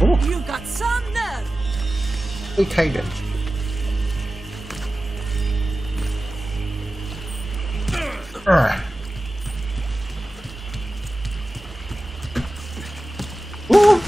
哦.推开人质。嗯。哦，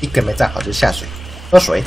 一个没站好就下水，喝水。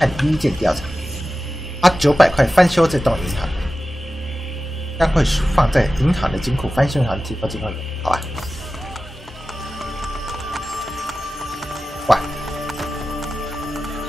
按第一件调查，花九百块翻修这栋银行，但会放在银行的金库翻修银行提拨金额，好吧？哇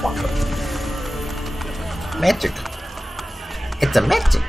哇，magic，it's a magic。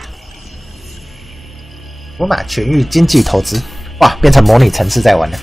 罗马全域经济投资，哇，变成模拟城市在玩了。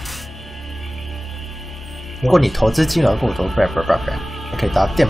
如果你投资金额过多，不不不不，你可以得到店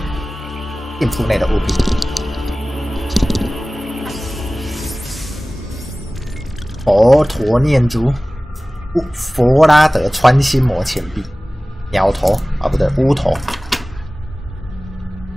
店铺内的物品。陀念珠，乌佛拉德穿心魔钱币，鸟头啊不对，乌头，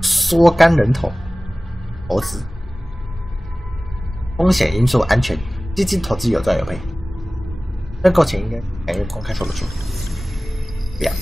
缩干人头，投资，风险因素安全，基金投资有赚有赔，认购前应该感觉公开说不出，两。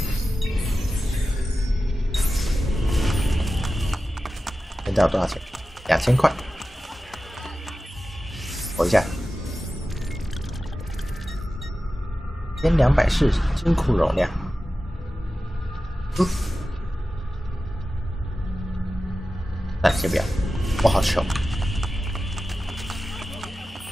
现在有多少钱？两千块。我一下。千两百四金库容量。嗯。那先不要，我好穷。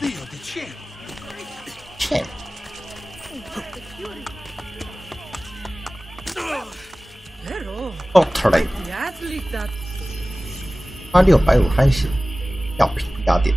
Dio di cielo! 欠。Pero 哦，头嘞，the athlete that 花六百五翻新，要品要点，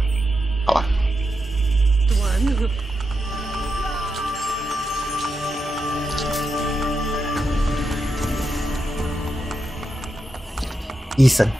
医生，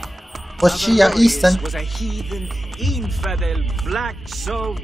我需要医生。 was a heathen, infidel, black soul.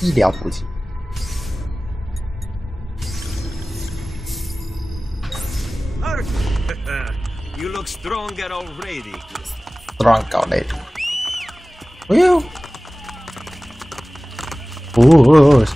医疗补给， you look stronger already. Strong 搞累的。哎呦，哦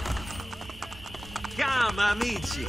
，Come, amici.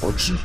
投资。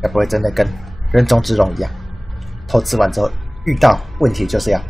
该不会真的跟人中之龙一样，偷吃完之后遇到问题就是要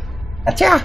打架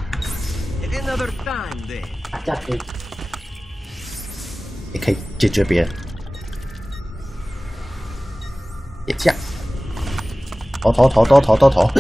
，Another time then. 打架可以，也可以解决别人，也这样，投投投投投投投，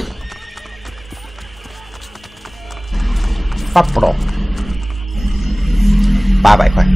发不了，八百块，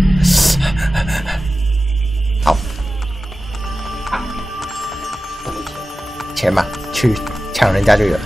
好。钱嘛，去抢人家就有了。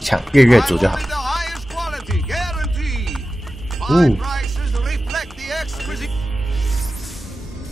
抢月月组就好。嗯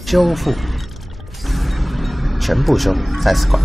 修复全部修复再次管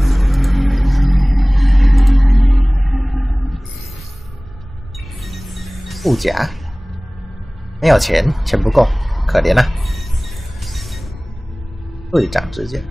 护甲没有钱钱不够可怜呐队长之剑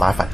麻烦。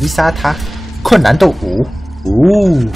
击杀他，困难度五，五。哦，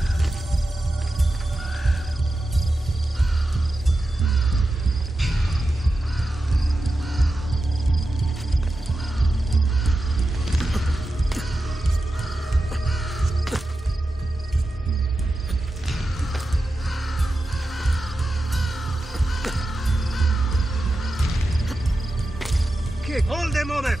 Hold a moment.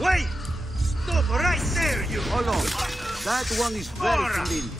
Wait! Stop right there, you! Hold on. That one is very Ora. familiar.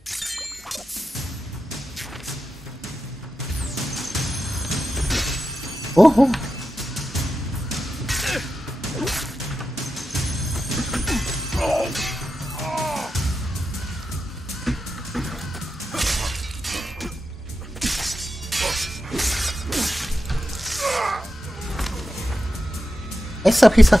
Esa pizza.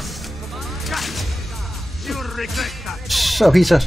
Esa pizza.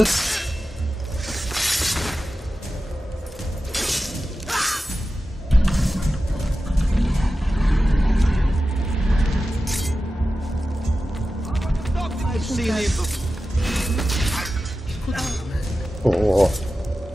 this，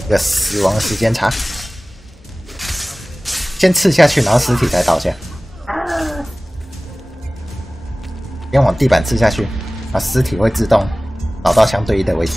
这死亡时间长，先刺下去，然后尸体再倒下，先往地板刺下去，啊，尸体会自动找到相对应的位置。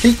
嘿，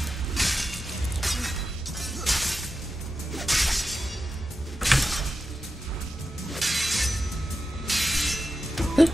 嘿，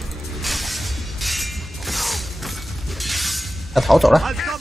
要逃走了。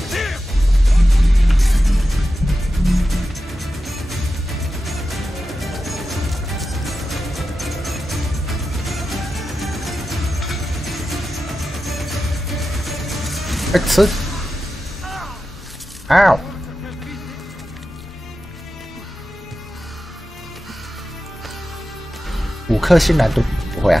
颗星难度不会啊，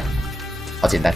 好简单。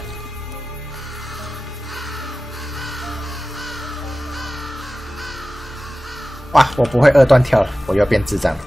哇，我不会二段跳了，我又变智障了，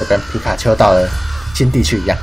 就跟皮卡丘到了新地区一样，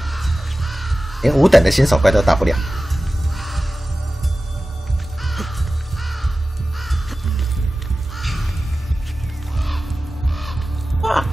连五等的新手怪都打不了。哇！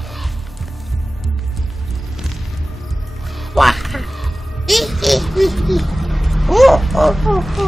oh, oh.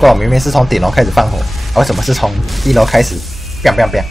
怪，我明明是从顶楼开始放火，啊为什么是从一楼开始？biang bang bang！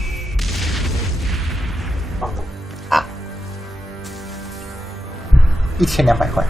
啊！一千两百块。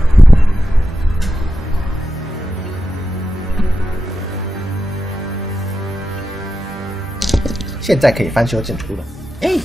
现在可以翻修进出了。哎，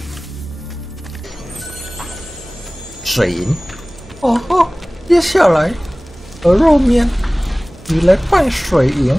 水银。哦吼，接下来鹅肉面，你来拌水银。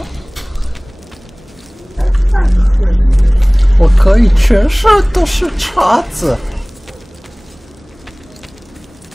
我可以全身都是叉子。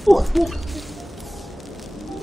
我我，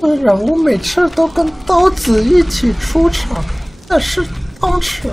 虽然我每次都跟刀子一起出场，但是当时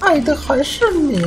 爱的还是你。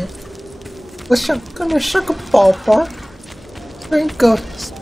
我想跟你生个宝宝，那个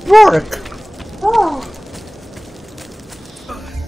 work。哦。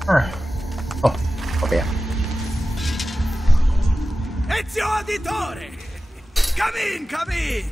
嗯。哦，宝贝啊。Ezio Auditore! Come in, come in.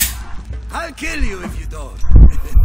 I'll kill you if you don't.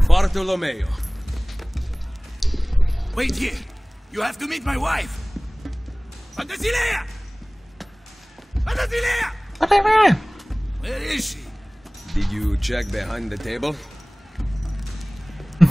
Bartolomeo. Wait here. You have to meet my wife. Fantasilea! Fantasilea! Whatever. Where is she? Did you check behind the table?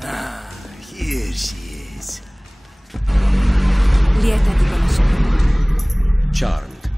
ah, here she is. Lieta di conoscere. Charmed.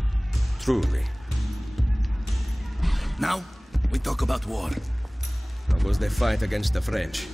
Truly. Now, we talk about war. How was the fight against the French?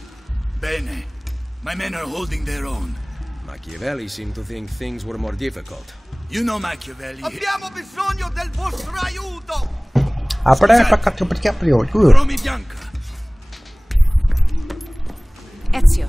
Bene. My men are holding their own. Machiavelli seemed to think things were more difficult. You know Machiavelli. Abbiamo bisogno del vostro aiuto! Apre perché perché aprio. Romi Bianca. Ezio,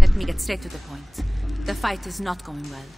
let me get straight to the point. The fight is not going well.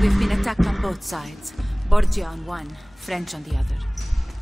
We've been attacked on both sides. Borgia on one, French on the other.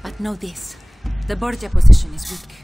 But know this. The Borgia position is weak.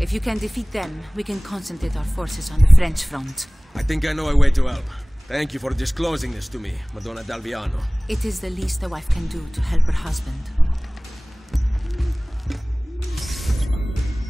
If you can defeat them, we can concentrate our forces on the French front. I think I know a way to help. Thank you for disclosing this to me, Madonna Dalviano. It is the least a wife can do to help her husband.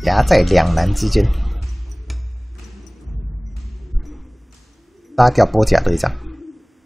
夹在两难之间，杀掉波甲队长，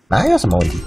哪有什么问题？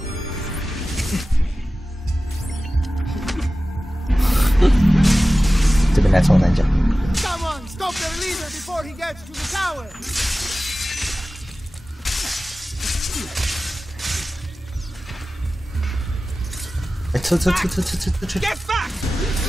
撤撤撤撤撤 Get back!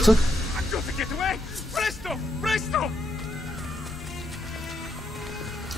撤！I've got to get away! Presto! Presto!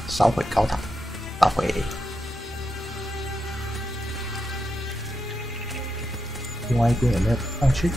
烧毁高塔，打回。另外一边有没有上去？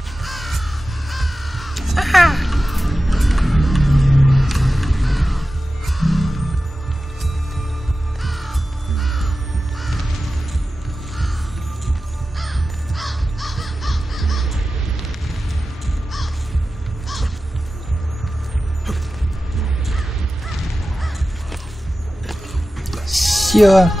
chưa?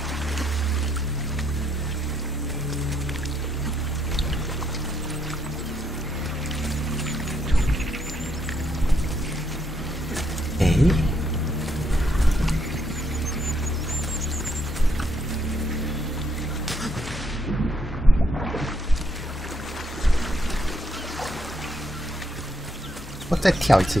再跳一次。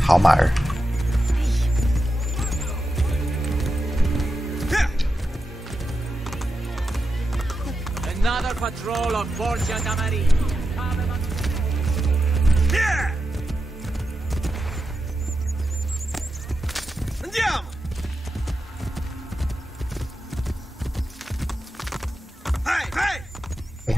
好马儿。 Another patrol of Borgia da Maria. Here!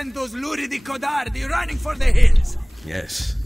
Sent those luridi codardi running for the hills! Yes,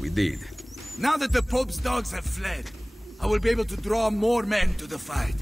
we did. Now that the Pope's dogs have fled, I will be able to draw more men to the fight.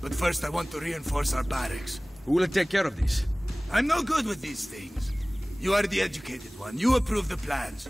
But first I want to reinforce our barracks. Who will take care of this? I'm no good with these things. You are the educated one. You approve the plans.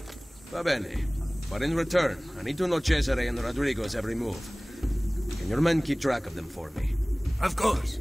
Va bene. But in return, I need to know Cesare and Rodrigo's every move. Can your men keep track of them for me? Of course.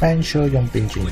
翻修佣兵军，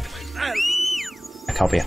靠边。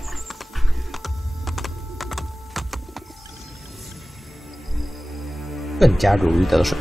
更加如鱼得水。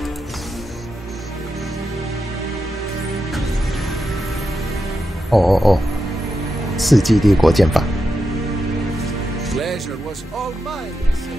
哦哦哦！世纪帝国剑法，Pleasure was all mine, sir.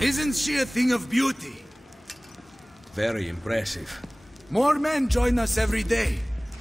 Isn't she a thing of beauty? Very impressive. More men join us every day.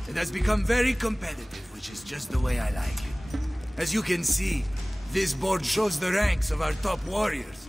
It has become very competitive, which is just the way I like it. As you can see, this board shows the ranks of our top warriors.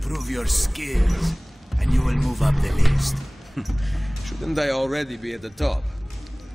Prove your skills, and you will move up the list. Shouldn't I already be at the top?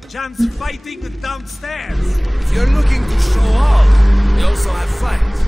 Chance fighting downstairs! If you're looking to show off, we also have fights.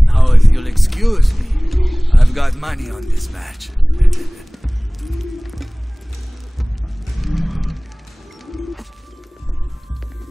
Now if you'll Excuse me. I've got money on this match.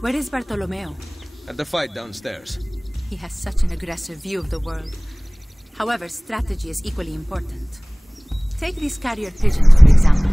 Where is Bartolomeo? At the fight downstairs. He has such an aggressive view of the world. However, strategy is equally important. Take these carrier pigeons, for example.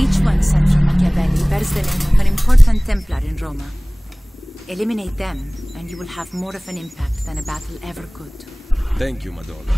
Each one sent from Machiavelli bears the name of an important Templar in Roma. Eliminate them, and you will have more of an impact than a battle ever could. Thank you, Madonna.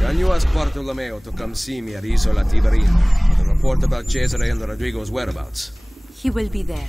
Can you ask Bartolomeo to come see me at Isola Tiberina a report about Cesare and Rodrigo's whereabouts? He will be there.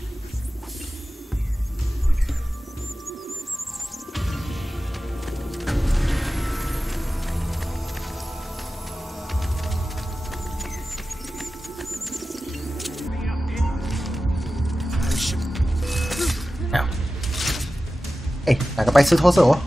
白痴偷射我？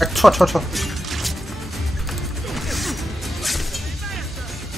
哎，错错错！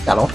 亚龙，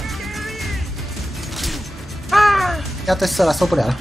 啊！要再射了，受不了了！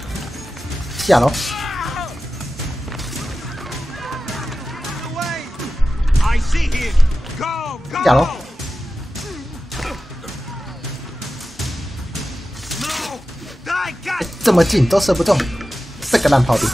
亚龙!亚龙，这么近都射不中，这个烂炮兵！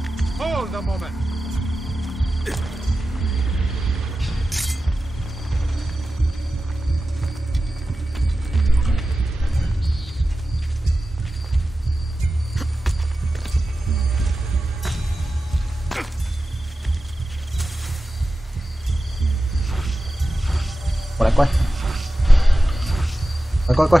coi coi coi coi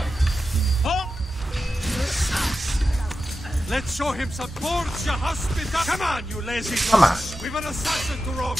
Let's show him some Borgia hospitality. Come on, you lazy Come on. We've an assassin to rob.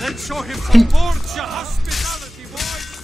Let's show him some Borgia hospitality, boys.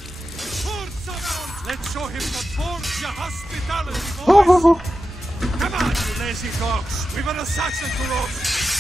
Let's show him some Borgia hospitality, boys. Come on, you lazy dogs. We've an assassin to rob.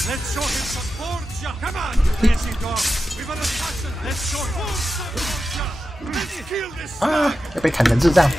Let's show him some Borgia. Come on, you lazy dogs. 啊！要被砍成智障！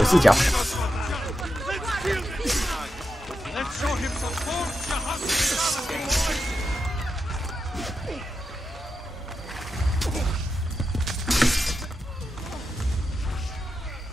我视角。Show him!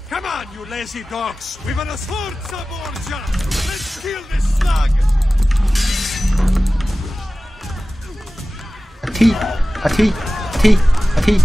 Come on, you lazy dogs! We want a sword, Saborja! Let's kill this slug! A! A! A!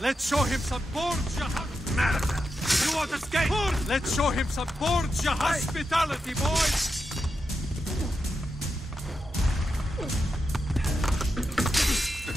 Let's show him some Borgia! Madam! You? Let's show him some Borgia hospitality, boys!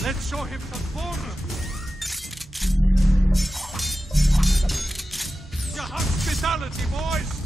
Let's show him some Borgia hospitality, boys!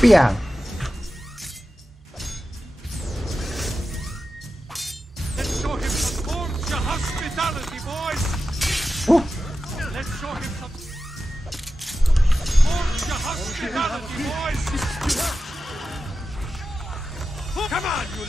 变！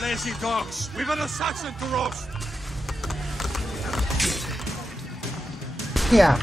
Lazy dogs! We've an assassin to roast! 变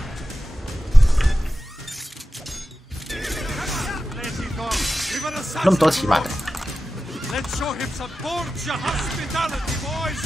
！Lazy dogs! We've an assassin 那么多 to 骑马的 roast.，Let's show him some Borgia hospitality, boys!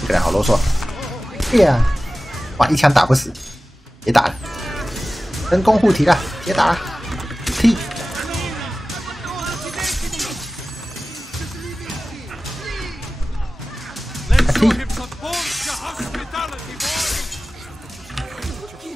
这个人好啰嗦。对呀！哇，一枪打不死，别打了，人工护体了，别打了，踢！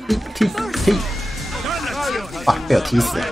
踢踢踢！哇，被我踢死了。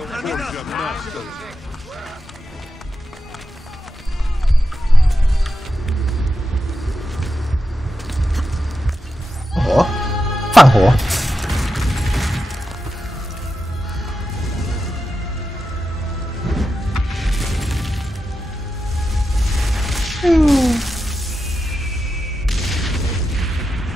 哦，放火！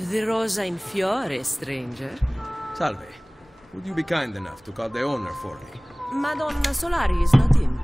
the Rosa in Fiore, stranger. Salve. Would you be kind enough to call the owner for me? Madonna Solari is not in.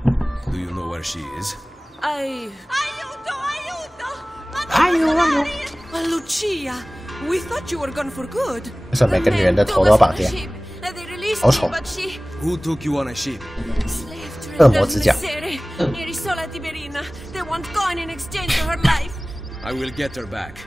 Do you know where she is? I. Aiuto, aiuto! Aiuto. Oh, Lucia! We thought you were gone for good. 为什么每个女人的头都要绑定？ They released 好丑 me, but she Who took you on a ship? slave 恶魔之将 Messere, Irisola Tiberina. They want coin in exchange for her life. I will get her back.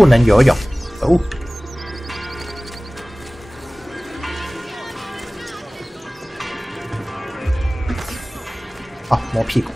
不能游泳，哦！啊！摸屁股，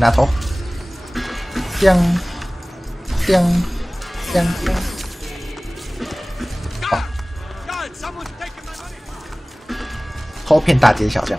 我引擎那头，锵锵锵锵！God, someone's taking my money! 偷骗大街小巷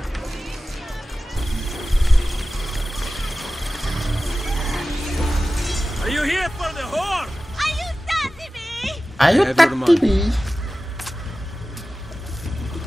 ，Are you here for the whore? Aiutatemi! 哎呦 Have 大 your 弟 mind. 弟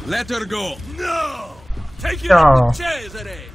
！Let her go. No! Take it No. up to Cesare!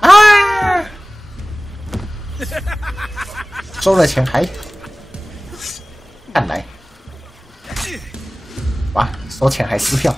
啊！收了钱还看来，哇，收钱还撕票，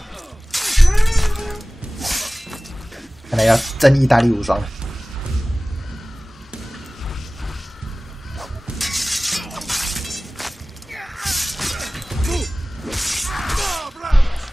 看来要真意大利无双了。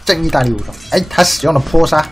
真意大利无双，哎，他使用了泼杀，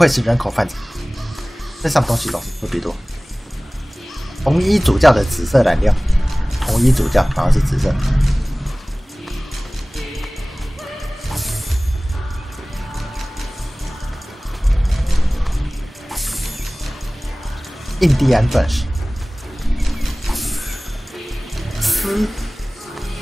愧是人口贩子，身上东西都特别多。红衣主教的紫色染料，红衣主教然后是紫色。印第安钻石，丝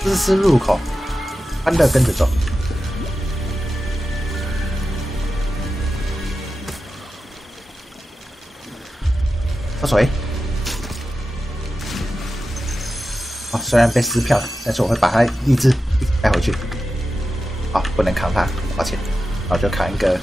丝丝入口，安乐跟着走。喝水。啊，虽然被撕票了，但是我会把它一只带回去。好，不能扛它，抱歉，那我就扛一个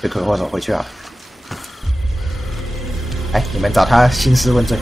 罪魁祸首回去啊。哎，你们找他兴师问罪。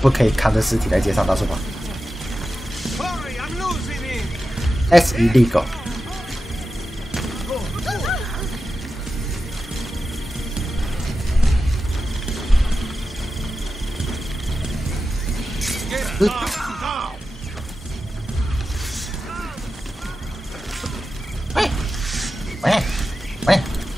不可以扛着尸体在街上到处跑。S illegal。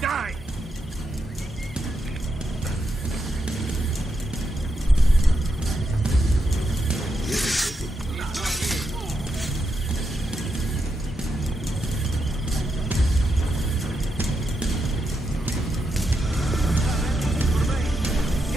Die!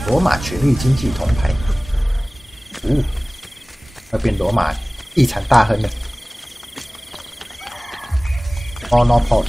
罗马权力经济铜牌，哦，要变罗马一场大亨呢？Monopoly，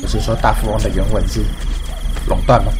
不是说大富翁的原文是垄断吗？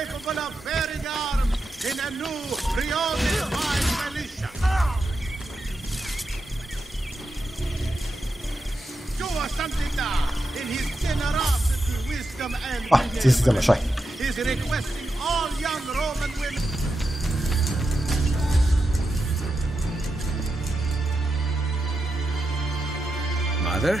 Mother?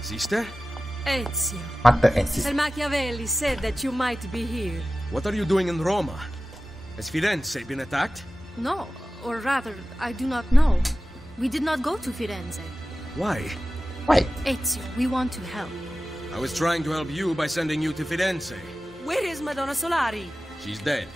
Sister? Ezio. Mother and sister，And Machiavelli said that you might be here. What are you doing in Roma? Has Firenze been attacked? No, or rather, I do not know. We did not go to Firenze. Why? Why? Ezio, we want to help. I was trying to help you by sending you to Firenze. Where is Madonna Solari? She's dead.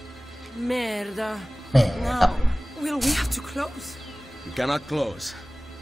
Merda. Merda. Now, will we have to close? You cannot close.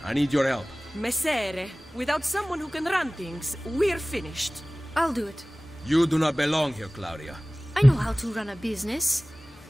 I need your help. Messere, without someone who can run things, we're finished. I'll do it. You do not belong here, Claudia. I know how to run a business.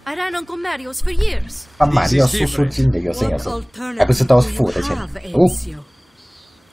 I ran Uncle Mario's for years. A Mario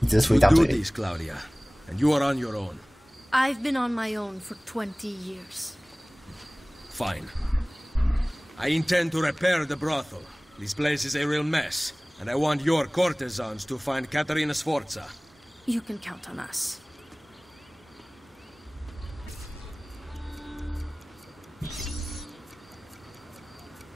This you do this, Claudia, and you are on your own. I've been on my own for 20 years. Fine. I intend to repair the brothel. This place is a real mess. And I want your courtesans to find Katerina Sforza. You can count on us.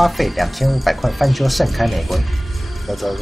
花费两千五百块翻修盛开玫瑰，啧啧啧，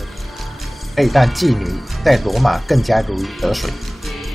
可以让妓女在罗马更加如鱼得水，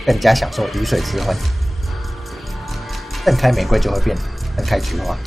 更加享受鱼水之欢。盛开玫瑰就会变盛开菊花。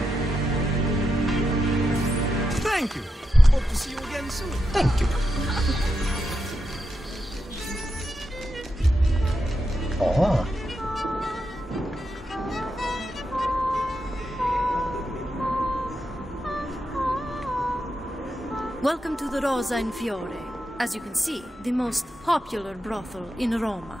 Rosa in Fiore. As you can see, the most popular brothel in Roma.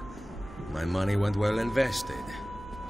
My money went well invested.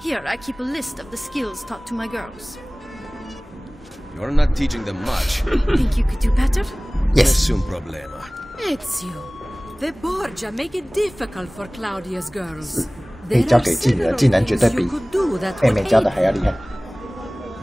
Here, I keep a list of the skills taught to my girls. You're not teaching them much. Think you could do better? Yes. Nessun problema. Ezio, the Borgia make it difficult for Claudia's girls. 可以 There 交 are 给妓女的 several 技能绝对 things 比 you could do that 妹 would 妹教的 aid 还要厉害。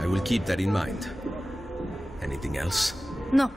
I will keep that in mind. Anything else? No.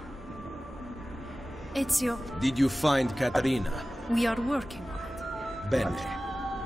Ezio, Did you find Caterina? we are working on it. Bene.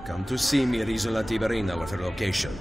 Come to see me at Isola Tiberina with her location.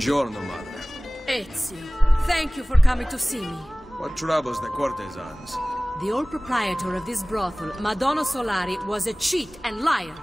Buongiorno, mother. Ezio, thank you for coming to see me. What troubles the courtesans? The old proprietor of this brothel, Madonna Solari, was a cheat and liar.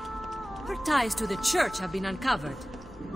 Her ties to the church have been uncovered.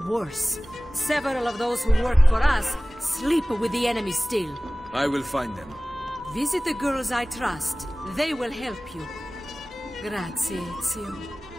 Worse, several of those who work for us sleep with the enemy still. I will find them. Visit the girls I trust. They will help you. Grazie, Ezio.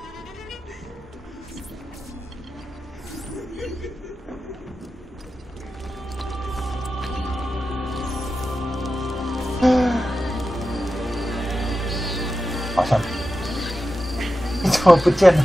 你怎么不见了？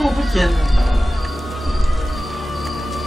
我不见了。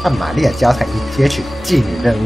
按玛利亚交谈一接取妓女任务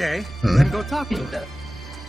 Okay, hmm? then go talk to her.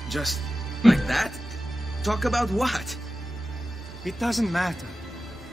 Just like that? Talk about what? It doesn't matter.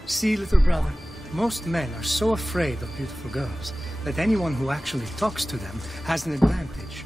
See, little brother, most men are so afraid of beautiful girls that anyone who actually talks to them has an advantage.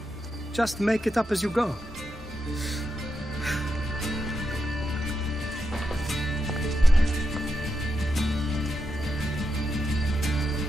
Just make it up as you go.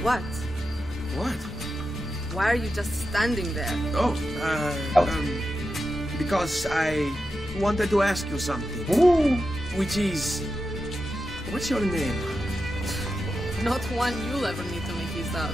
What? What? Why are you just standing there? Oh, uh, um, because I wanted to ask you something. Which is, what's your name? Not one you'll ever need to make use of.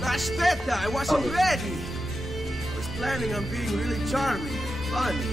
Aspetta, I wasn't ready. I was planning on being really charming, funny.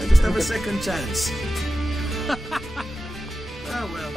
I just have a second chance. ah well.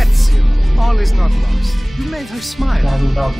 Ezio, all is not lost. You made her smile.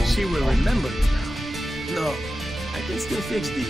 She will remember you now. No, I can still fix these.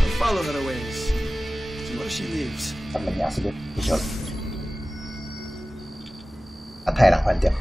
I'll follow her ways. See where she lives. 咱们俩是不是不晓得？把太郎换掉。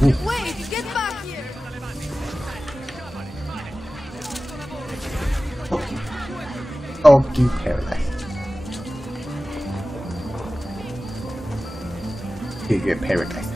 Wait, get back here! Doggy Paradise，月月 Paradise。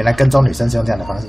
原来跟踪女生是用这样的方式。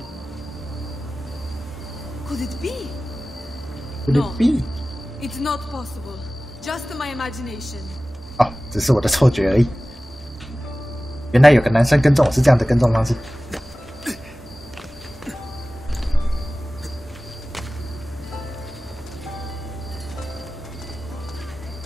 Could it be? Could it be？It's not possible. Just my imagination. 哦，只是我的错觉而已。原来有个男生跟踪我是这样的跟踪方式。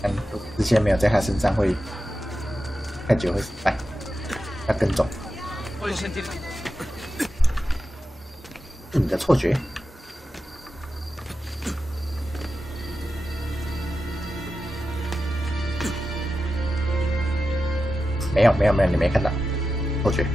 但之前没有在他身上会太久会失败，要跟踪，Voglio sentire. 是你错觉。没有没有没有，你没看到，错觉，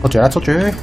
错觉了错觉。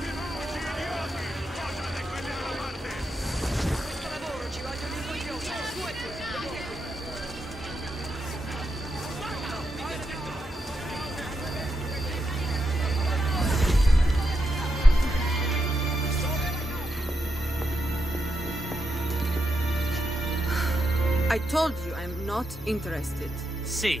not interested. See.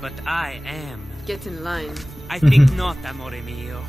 But I am. Get in line. I think not, amore mio.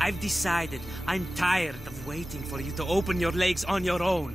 I've decided I'm tired of waiting for you to open your legs on your own.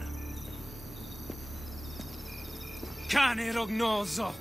Cane rognoso!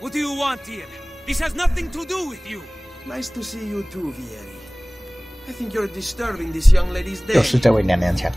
What do you want here? This has nothing to do with you! Nice to see you too, Vieri. I think you're disturbing this young lady's 又 day. 是这位娘娘腔，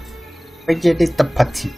威耶利的 party，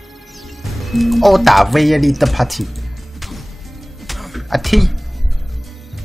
殴打威耶利的 party， a T.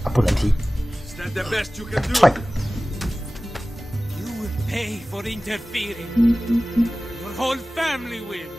I put I you can will pay for interfering. Your whole family will.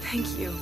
Thank you.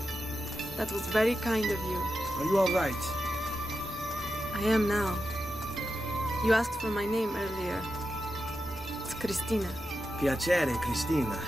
That was very kind of you. Are you alright? I am now. You asked for my name earlier. It's Cristina. Piacere, Cristina.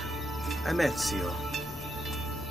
I'm Ezio.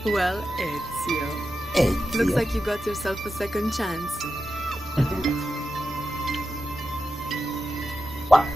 Well, Ezio. Ezio. Looks like you got yourself a second chance. Wow.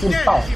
太劲爆